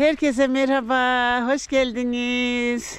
Herkese merhaba, hoş geldiniz.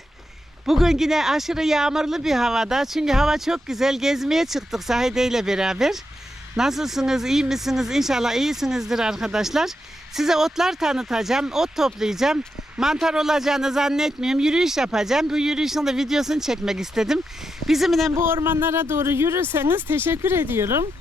Bugün yine aşırı yağmurlu bir havada. Çünkü hava çok güzel. Gezmeye çıktık Zahide ile beraber. Nasılsınız, iyi misiniz? İnşallah iyisinizdir arkadaşlar. Size otlar tanıtacağım, ot toplayacağım. Mantar olacağını zannetmiyorum. Yürüyüş yapacağım. Bu yürüyüşün de videosunu çekmek istedim. Bizimle bu ormanlara doğru yürürseniz teşekkür ediyorum.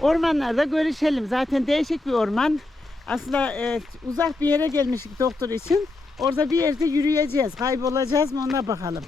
Ormanlarda görüşelim. Zaten değişik bir orman. Aslında e, uzak bir yere gelmiştik doktor için. Orada bir yerde yürüyeceğiz. Kaybolacağız mı ona bakalım.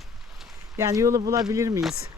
Yani yolu bulabilir miyiz?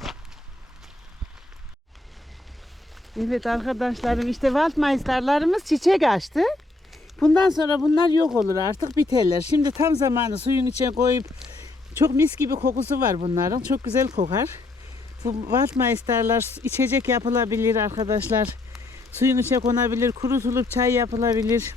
Evet arkadaşlarım işte Waldmeisterlarımız çiçek açtı. Bundan sonra bunlar yok olur artık biterler. Şimdi tam zamanı suyun içine koyup çok mis gibi kokusu var bunların. Çok güzel kokar. Bu Waldmeisterlar içecek yapılabilir arkadaşlar. Suyun içine konabilir, kurutulup çay yapılabilir.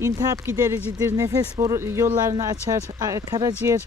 İntihap gidericidir, nefes boru yollarını açar, karaciğer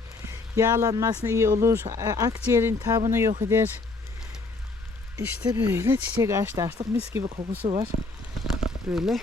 yağlanmasına iyi olur, akciğer iltihabını yok eder. İşte böyle çiçek açtı artık mis gibi kokusu var. Böyle.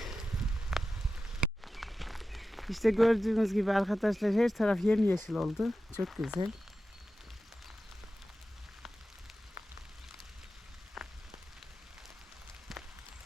İşte gördüğünüz gibi arkadaşlar her taraf yemyeşil oldu. Çok güzel.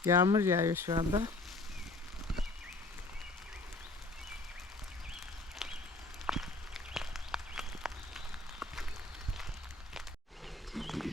Yağmur yağıyor şu anda.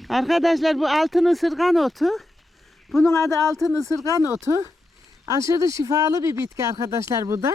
Arkadaşlar bu altın ısırgan otu. Bunun adı altın ısırgan otu. Aşırı şifalı bir bitki arkadaşlar bu da.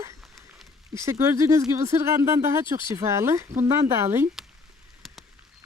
İşte gördüğünüz gibi ısırgandan daha çok şifalı. Bundan da alayım.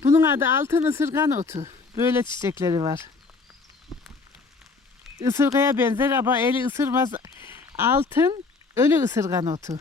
Bunun adı altın ısırgan otu. Böyle çiçekleri var. Isırgaya benzer ama eli ısırmaz. Altın ölü ısırgan otu.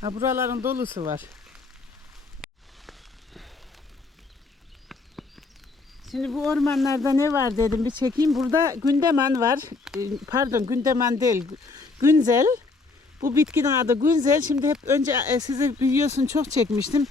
Ha buraların dolusu var. Şimdi bu ormanlarda ne var dedim bir çekeyim. Burada gündeman var. Ee, Pardon gündeman değil. Günzel. Bu bitkinin adı günzel. Şimdi hep önce e, size biliyorsun çok çekmiştim.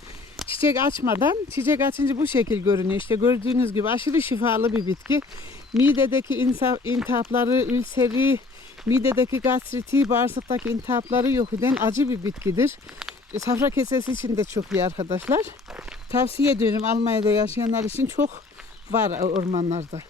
Çiçek açmadan. Çiçek açınca bu şekil görünüyor. İşte gördüğünüz gibi aşırı şifalı bir bitki. Midedeki iltihapları, ülseri, midedeki gastriti, bağırsaktaki iltihapları yok eden acı bir bitkidir. E, Safra kesesi için de çok iyi arkadaşlar. Tavsiye ediyorum Almanya'da yaşayanlar için çok var ormanlarda.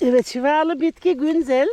Evet şifalı bitki günzel.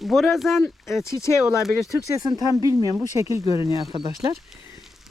Borazan e, çiçeği olabilir. Türkçesini tam bilmiyorum. Bu şekil görünüyor arkadaşlar.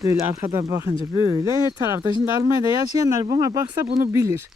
Böyle arkadan bakınca böyle her tarafta. Şimdi Almanya'da yaşayanlar buna baksa bunu bilir.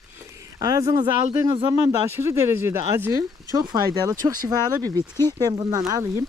Ağzınıza aldığınız zaman da aşırı derecede acı, çok faydalı, çok şifalı bir bitki. Ben bundan alayım.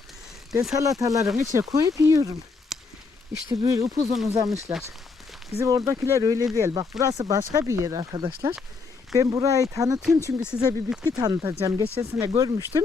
Ben salataların içine koyup yiyorum. İşte böyle upuzun uzamışlar. Bizim oradakiler öyle değil. Bak burası başka bir yer arkadaşlar. Ben burayı tanıtayım çünkü size bir bitki tanıtacağım. Geçen sene görmüştüm.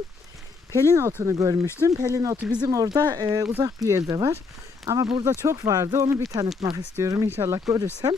Pelin otunu görmüştüm. Pelin otu bizim orada e, uzak bir yerde var. Ama burada çok vardı. Onu bir tanıtmak istiyorum. İnşallah görürsem.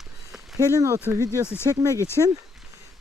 Pelin otu videosu çekmek için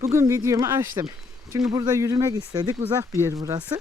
bugün videomu açtım. Çünkü burada yürümek istedik. Uzak bir yer burası.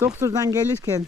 Doktordan gelirken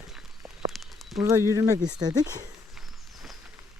burada yürümek istedik.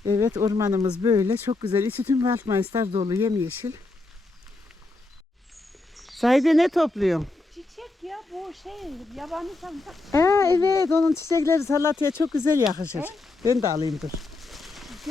Evet ormanımız böyle. Çok güzel. İçi tüm Waldmeister dolu. Yemyeşil. Zahide ne topluyorsun? Bu şey yabani sarımsak. Aa, evet onun çiçekleri salataya çok güzel yakışır. Ben de alayım dur.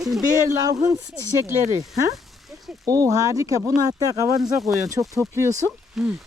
Şimdi Beyerlauch'un çiçekleri. Ha? O harika. Bunu hatta kavanoza koyuyorsun. Çok topluyorsun.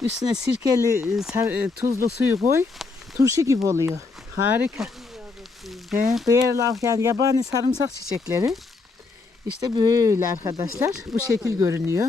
Üstüne sirkeli, e, sar- e, tuzlu suyu koy. Turşu gibi oluyor. Harika. He, Beyerlauch yani yabani sarımsak çiçekleri. İşte böyle arkadaşlar. Bu şekil görünüyor.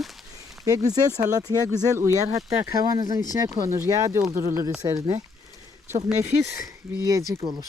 Ve güzel salataya güzel uyar. Hatta kavanozun içine konur. Yağ doldurulur üzerine. Çok nefis bir yiyecek olur.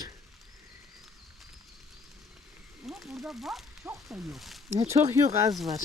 Ama burada var çok da yok. Ne çok yok az var.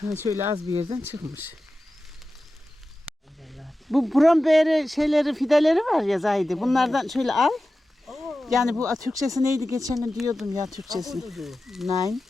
Ha, şöyle az bir yerden çıkmış. Bu brombeeri şeyleri fideleri var ya Zahide. Bunlardan şöyle al. Yani bu Türkçesi neydi geçen gün diyordum ya Türkçesini. Nine.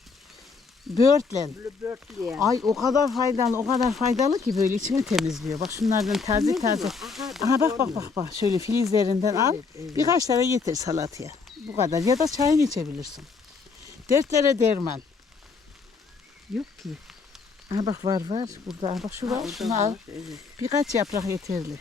Böğürtlen. Börtlüye. Ay o kadar faydalı, o kadar faydalı ki böyle içini temizliyor. Bak şunlardan taze taze. Aha bak bak bak bak şöyle filizlerinden al. Birkaç tane getir salataya. Bu kadar ya da çayını içebilirsin. Dertlere derman. Yok ki. Aha bak var var burada. Aha bak şu var. Şunu al. Birkaç yaprak yeterli.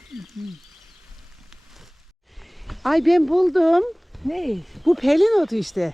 Ay ben buldum. Ne? Bu pelin otu işte.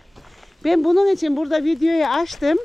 Ben bunun için burada videoyu açtım.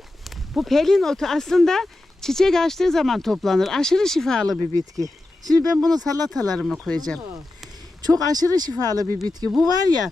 Bu pelin otu aslında çiçek açtığı zaman toplanır. Aşırı şifalı bir bitki. Şimdi ben bunu salatalarıma koyacağım. Çok aşırı şifalı bir bitki. Bu var ya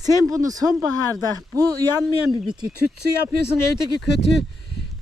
sen bunu sonbaharda bu yanmayan bir bitki. Tütsü yapıyorsun evdeki kötü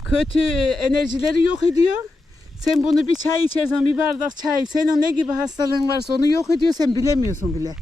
kötü enerjileri yok ediyor. Sen bunu bir çay içersen bir bardak çay senin ne gibi hastalığın varsa onu yok ediyor sen bilemiyorsun bile.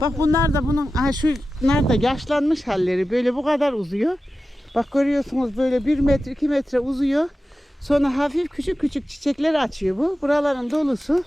Bak bunlar da bunun ha şunlar da yaşlanmış halleri böyle bu kadar uzuyor. Bak görüyorsunuz böyle bir metre iki metre uzuyor. Sonra hafif küçük küçük çiçekler açıyor bu. Buraların dolusu.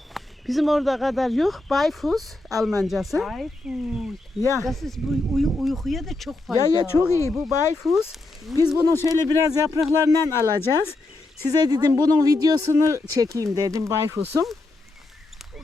Bizim orada kadar yok. Bayfus Almancası. Beifus. Ya. Das ist bu uy uykuya da çok Ya faydalı. ya çok iyi bu bayfus. Biz bunun şöyle biraz yapraklarından alacağız. Size dedim bunun videosunu çekeyim dedim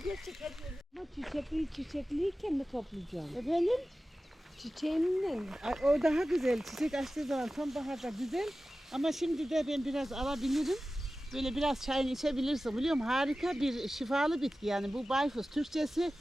gerçek Bu çiçekli çiçekliyken mi toplayacağım? Efendim? Çiçeğimle. Ay, O daha güzel. Çiçek açtığı zaman sonbaharda güzel. Ama şimdi de ben biraz alabilirim. Böyle biraz çayını içebilirsin biliyor musun? Harika bir şifalı bitki yani bu bayfus. Türkçesi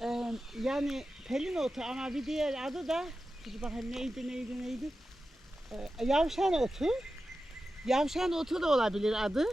e, yani pelin otu ama bir diğer adı da dur bakayım neydi neydi neydi? E, yavşan otu. Yavşan otu da olabilir adı.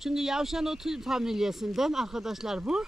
Çünkü yavşan otu familyasından arkadaşlar bu.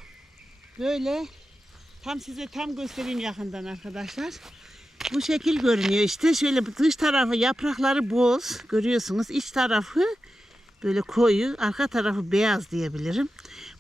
Böyle tam size tam göstereyim yakından arkadaşlar. Bu şekil görünüyor işte. Şöyle dış tarafı yaprakları boz görüyorsunuz. İç tarafı böyle koyu, arka tarafı beyaz diyebilirim.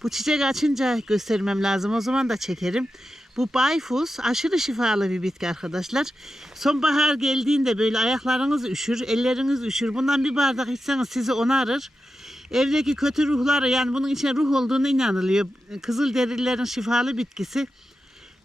Bu çiçek açınca göstermem lazım. O zaman da çekerim. Bu bayfus aşırı şifalı bir bitki arkadaşlar. Sonbahar geldiğinde böyle ayaklarınız üşür, elleriniz üşür. Bundan bir bardak içseniz sizi onarır. Evdeki kötü ruhları yani bunun içine ruh olduğunu inanılıyor. Kızıl derililerin şifalı bitkisi.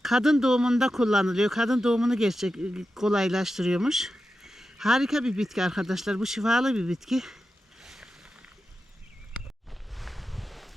Kadın doğumunda kullanılıyor. Kadın doğumunu gerçek kolaylaştırıyormuş. Harika bir bitki arkadaşlar. Bu şifalı bir bitki.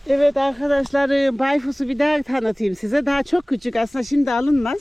Evet arkadaşlar e, Bayfus'u bir daha tanıtayım size. Daha çok küçük aslında şimdi alınmaz.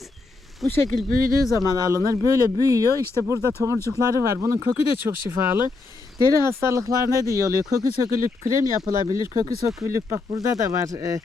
Bu şekil büyüdüğü zaman alınır. Böyle büyüyor. İşte burada tomurcukları var. Bunun kökü de çok şifalı. Deri hastalıklarına da iyi oluyor. Kökü sökülüp krem yapılabilir. Kökü sökülüp bak burada da var e,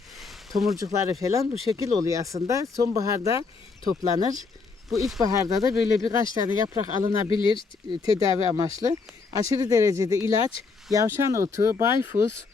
tomurcukları falan. Bu şekil oluyor aslında. Sonbaharda toplanır. Bu ilkbaharda da böyle birkaç tane yaprak alınabilir e, tedavi amaçlı. Aşırı derecede ilaç, yavşan otu, bayfus,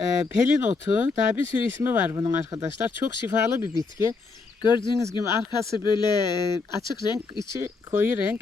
e, pelin otu, daha bir sürü ismi var bunun arkadaşlar. Çok şifalı bir bitki. Gördüğünüz gibi arkası böyle e, açık renk, içi koyu renk.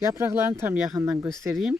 Yapraklarını tam yakından göstereyim.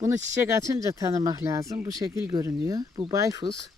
Bunu çiçek açınca tanımak lazım. Bu şekil görünüyor. Bu bayfus.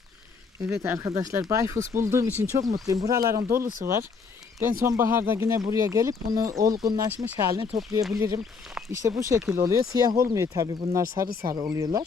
Evet arkadaşlar bayfus bulduğum için çok mutluyum. Buraların dolusu var. Ben sonbaharda yine buraya gelip bunu olgunlaşmış halini toplayabilirim. İşte bu şekil oluyor. Siyah olmuyor tabii. Bunlar sarı sarı oluyorlar.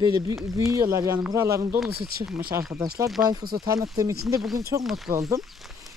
Böyle büyü- büyüyorlar yani buraların dolusu çıkmış arkadaşlar. Bayfus'u tanıttığım için de bugün çok mutlu oldum.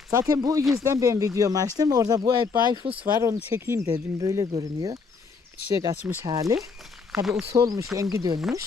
Zaten bu yüzden ben videomu açtım. Orada bu bayfus var onu çekeyim dedim. Böyle görünüyor. Çiçek açmış hali. Tabii o solmuş, rengi dönmüş.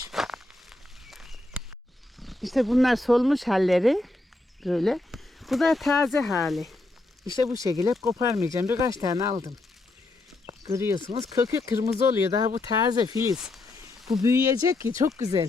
İşte bunlar solmuş halleri. Böyle. Bu da taze hali. İşte bu şekilde koparmayacağım. Birkaç tane aldım. Görüyorsunuz kökü kırmızı oluyor. Daha bu taze filiz. Bu büyüyecek ki çok güzel.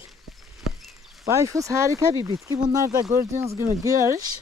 Bayfus harika bir bitki. Bunlar da gördüğünüz gibi görüş.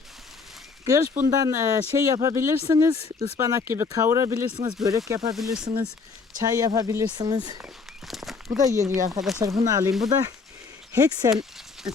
Görüş bundan e, şey yapabilirsiniz. ıspanak gibi kavurabilirsiniz. Börek yapabilirsiniz. Çay yapabilirsiniz. Bu da yeniyor arkadaşlar. Bunu alayım. Bu da heksen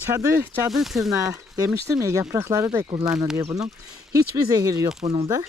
çadı, çadı tırnağı demiştim ya yaprakları da kullanılıyor bunun. Hiçbir zehir yok bunun da.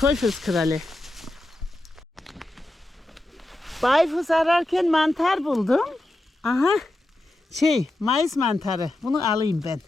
Teufels kralı. Bayfus ararken mantar buldum. Aha. Şey, mayıs mantarı. Bunu alayım ben.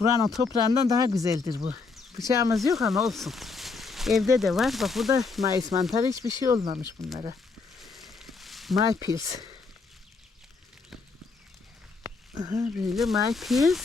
Buranın toprağından daha güzeldir bu. Bıçağımız yok ama olsun. Evde de var. Bak bu da mayıs mantarı. Hiçbir şey olmamış bunlara. Maypils. Aha, böyle maypils.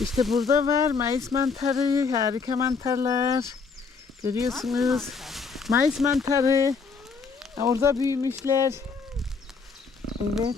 İşte burada var mayıs mantarı. Harika mantarlar. Görüyorsunuz. Mayıs mantarı. Orada büyümüşler. Evet.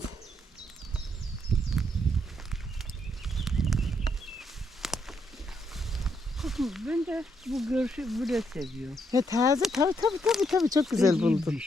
Ben de bu görüşü böyle seviyorum. Ya taze tabii tabii tabii tabii çok güzel buldum.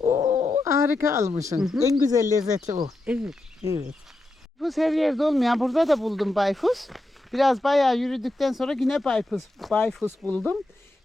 Oo harika almışsın. Hı hı. En güzel lezzetli o. Evet. Evet. Bayfus her yerde olmuyor. Burada da buldum bayfus. Biraz bayağı yürüdükten sonra yine bayfus, bayfus buldum.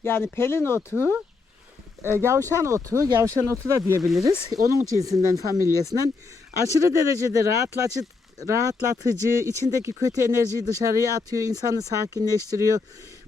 Yani pelin otu, e, yavşan otu, yavşan otu da diyebiliriz. Onun cinsinden, familyasından. Aşırı derecede rahatlatıcı, rahatlatıcı, içindeki kötü enerjiyi dışarıya atıyor, insanı sakinleştiriyor.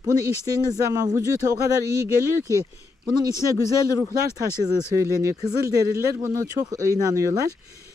Bunu içtiğiniz zaman vücuta o kadar iyi geliyor ki bunun içine güzel ruhlar taşıdığı söyleniyor. Kızılderililer bunu çok inanıyorlar.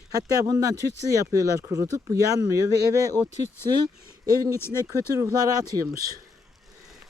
Hatta bundan tütsü yapıyorlar kurutup. Bu yanmıyor ve eve o tütsü evin içine kötü ruhları atıyormuş.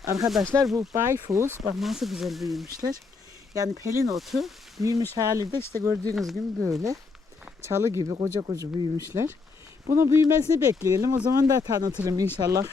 Arkadaşlar bu bayfus bak nasıl güzel büyümüşler. Yani pelin otu büyümüş hali de işte gördüğünüz gibi böyle. Çalı gibi koca koca büyümüşler. Bunun büyümesini bekleyelim. O zaman da tanıtırım inşallah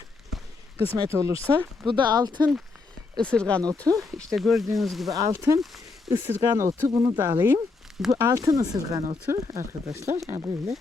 kısmet olursa. Bu da altın ısırgan otu. İşte gördüğünüz gibi altın ısırgan otu. Bunu da alayım. Bu altın ısırgan otu arkadaşlar. Ha böyle.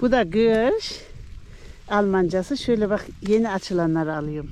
Bu da kış. Almancası. Şöyle bak yeni açılanları alıyorum.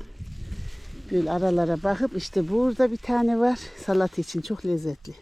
Böyle aralara bakıp işte burada bir tane var. Salat için çok lezzetli.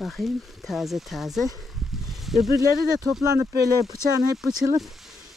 Bakayım taze taze. Öbürleri de toplanıp böyle bıçağın hep bıçılıp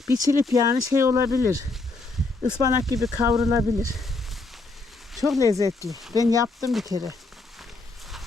biçilip yani şey olabilir. Ispanak gibi kavrulabilir. Çok lezzetli. Ben yaptım bir kere.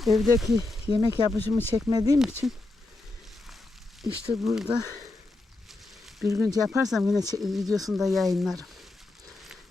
Evdeki yemek yapışımı çekmediğim için işte burada bir gün yaparsam yine videosunda yayınlarım.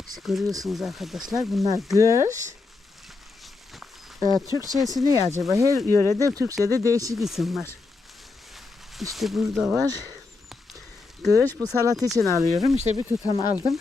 İşte görüyorsunuz arkadaşlar bunlar göz. Ee, Türkçesi ne acaba? Her yörede Türkçede değişik isim var. İşte burada var. Göz. Bu salat için alıyorum. İşte bir tutam aldım.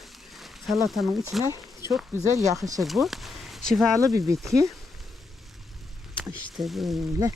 Salatanın içine çok güzel yakışır bu. Şifalı bir bitki. İşte böyle.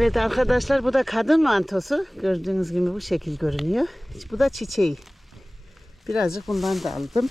Evet arkadaşlar bu da kadın mantosu. Gördüğünüz gibi bu şekil görünüyor. Bu da çiçeği. Birazcık bundan da aldım.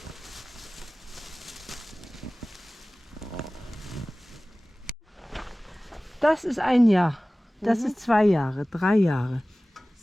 Das ist ein Jahr. Das ist zwei Jahre, drei Jahre,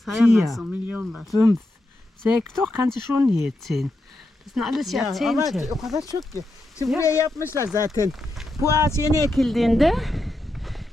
Sayamazsın var. fünf, sechs. Doch, kannst du schon hier zählen. Das sind alles Ya, ama Jahrzehnte. o kadar çok ki. Şimdi Ya. buraya yapmışlar zaten. Bu ağaç yeni ekildiğinde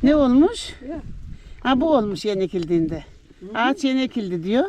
ne olmuş? Ya. Ha bu olmuş yeni ekildiğinde. Ağaç yeni ekildi diyor.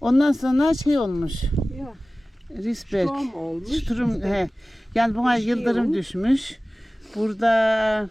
Ondan sonra şey olmuş. Ja, Risberg. Sturm olmuş. Sturm, he. Yani buna yıldırım Entstehung. düşmüş. Burada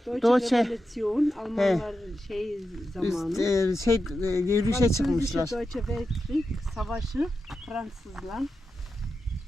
Deutsche Deutsche Revolution, şey zamanı. üst, e, şey e, yürüyüşe çıkmışlar. Deutsche Weltkrieg, savaşı, Fransızlar,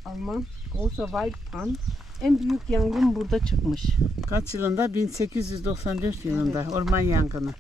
Alman, großer Waldbrand. En büyük yangın burada çıkmış. Kaç yılında? 1894 yılında orman yangını.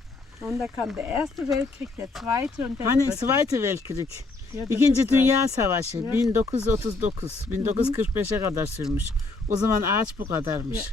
Und da kam der Erste Weltkrieg, der Zweite und der Hani Dritte. Zweite Weltkrieg. Ja, das İkinci Dünya Savaşı Ya. 1939 1945'e kadar sürmüş. O zaman ağaç bu kadarmış.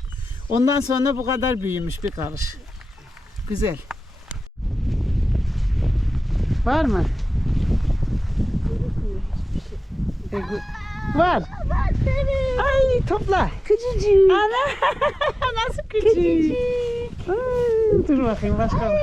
Ondan sonra bu kadar büyümüş bir karış. Güzel. Var mı? E, gu- Var. Ay topla. Küçücük. Ana nasıl küçük. Ay, Dur bakayım başka. var.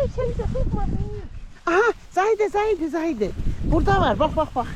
Aha Zahide Zahide Zahide. Burada var bak bak bak.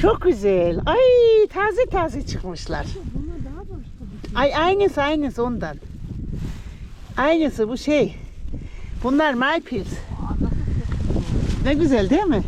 Çok güzel. Ay taze taze çıkmışlar. Ay aynısı aynısı ondan. Aynısı bu şey. Bunlar Maypils. Ne güzel değil mi?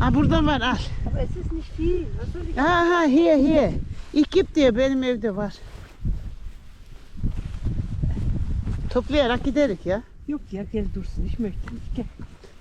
Ha burada var al. Aha hier hier. Ich geb diye benim evde var. Toplayarak giderik ya. Yok ya gel dursun. Möchte nicht. Gel.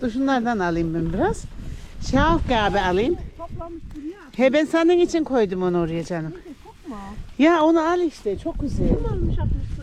Dur şunlardan alayım ben biraz. Şahgabe alayım. Toplamış duruyor. He ben senin için koydum onu oraya canım. Mal. Ya onu al işte çok güzel.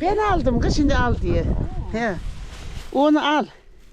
Ben aldım kız şimdi al diye. He. Onu al.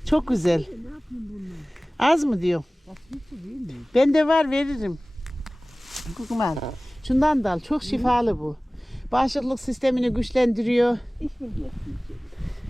Çok güzel. Ne yapayım bununla? Az mı diyor? mi? Bende var veririm. Kukman. Şundan da al. Çok şifalı bu. Bağışıklık sistemini güçlendiriyor. Jetzt nicht.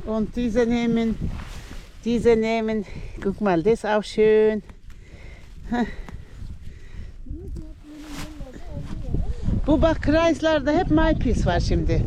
Und diese nehmen, diese nehmen, guck mal, das ist auch schön. Bu bak kreislarda hep maypis var şimdi.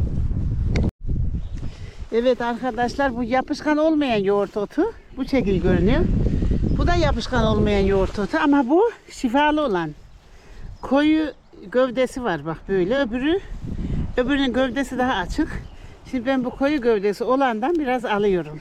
Evet arkadaşlar bu yapışkan olmayan yoğurt otu bu şekil görünüyor. Bu da yapışkan olmayan yoğurt otu ama bu şifalı olan. Koyu gövdesi var bak böyle öbürü öbürünün gövdesi daha açık. Şimdi ben bu koyu gövdesi olandan biraz alıyorum.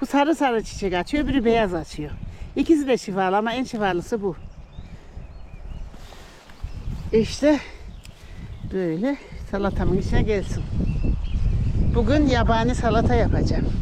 Bu sarı sarı çiçek açıyor, öbürü beyaz açıyor. İkisi de şifalı ama en şifalısı bu. İşte böyle salatamın içine gelsin. Bugün yabani salata yapacağım.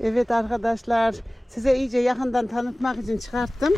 Evet arkadaşlar size iyice yakından tanıtmak için çıkarttım.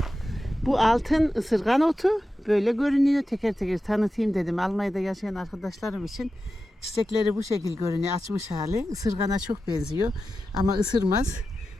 Bu altın ısırgan otu böyle görünüyor. Teker teker tanıtayım dedim. Almanya'da yaşayan arkadaşlarım için çiçekleri bu şekil görünüyor. Açmış hali. Isırgana çok benziyor ama ısırmaz.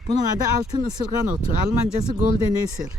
Bunun adı altın ısırgan otu. Almancası Golden Esel.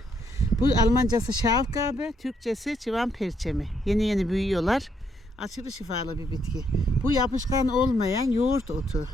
Bu Almancası Schafgabe, Türkçesi çıvan perçemi. Yeni yeni büyüyorlar. Aşırı şifalı bir bitki. Bu yapışkan olmayan yoğurt otu.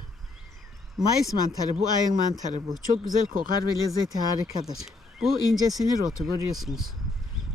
Mayıs mantarı, bu ayın mantarı bu. Çok güzel kokar ve lezzeti harikadır. Bu ince sinir otu görüyorsunuz.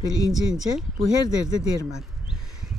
Böyle ince ince. Bu her derde derman.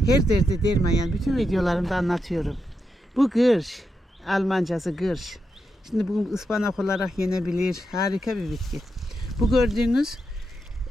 Her derde derman yani bütün videolarımda anlatıyorum. Bu gırş. Almancası gırş. Şimdi bu ıspanak olarak yenebilir. Harika bir bitki. Bu gördüğünüz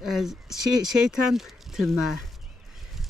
e, şey, şeytan tırnağı.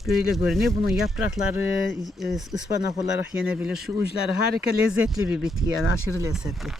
Böyle görünüyor. Bunun yaprakları e, ıspanak olarak yenebilir. Şu uçları harika lezzetli bir bitki yani aşırı lezzetli.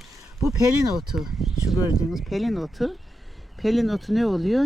Bu pelin otu. Şu gördüğünüz pelin otu. Pelin otu ne oluyor?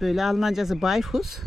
Böyle Almancası Bayfus.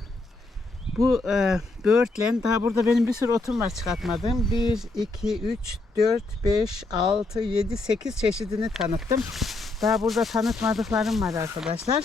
Bu e, böğürtlen. Daha burada benim bir sürü otum var çıkartmadığım. 1, 2, 3, 4, 5, 6, 7, 8 çeşidini tanıttım. Daha burada tanıtmadıklarım var arkadaşlar.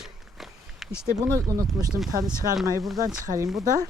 İşte bunu unutmuştum tanı çıkarmayı. Buradan çıkarayım. Bu da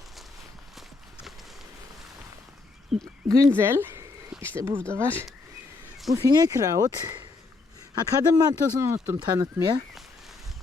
Günzel. İşte burada var. Bu Fingerkraut. Ha kadın mantosunu unuttum tanıtmaya.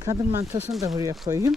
Kadın mantosunu da buraya koyayım.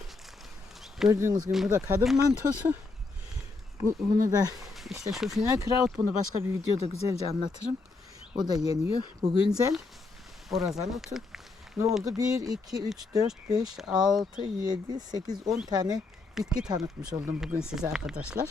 Gördüğünüz gibi bu da kadın mantosu. Bu, bunu da işte şu Fingerkraut bunu başka bir videoda güzelce anlatırım. O da yeniyor. Bu Günzel. Borazan otu. Ne oldu? 1, 2, 3, 4, 5, 6, 7, 8, 10 tane bitki tanıtmış oldum bugün size arkadaşlar.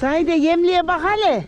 Sahide yemliğe bak hele.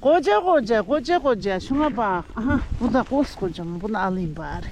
Koca koca, koca koca. Şuna bak. Aha, bu da koskocaman. Bunu alayım bari.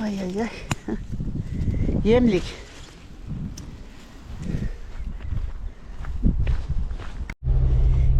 Ay ay ay. Yemlik.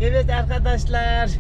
Evet arkadaşlar.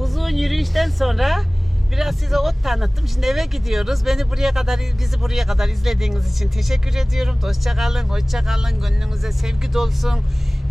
Uzun yürüyüşten sonra biraz size ot tanıttım. Şimdi eve gidiyoruz. Beni buraya kadar bizi buraya kadar izlediğiniz için teşekkür ediyorum. Hoşça kalın, hoşça kalın. Gönlünüze sevgi dolsun.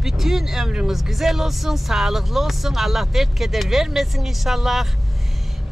Bütün ömrünüz güzel olsun, sağlıklı olsun. Allah dert keder vermesin inşallah.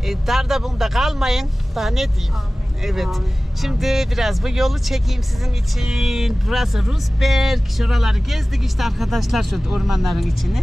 E, darda bunda kalmayın. Daha ne diyeyim? Evet. Şimdi biraz bu yolu çekeyim sizin için. Burası Rusberg. Şuraları gezdik işte arkadaşlar şu ormanların içini.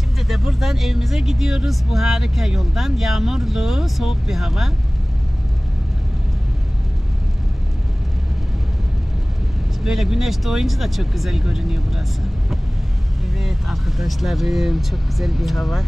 Şimdi de buradan evimize gidiyoruz bu harika yoldan. Yağmurlu, soğuk bir hava. Böyle güneş doğunca da çok güzel görünüyor burası. Evet arkadaşlarım çok güzel bir hava.